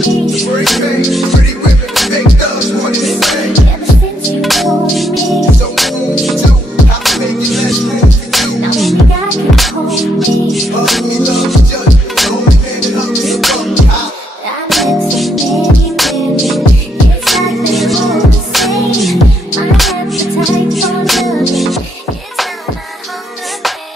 Straight face, pretty women, make thugs, wanting to bang.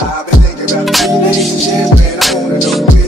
I've been thinking about relationships, man. I wanna know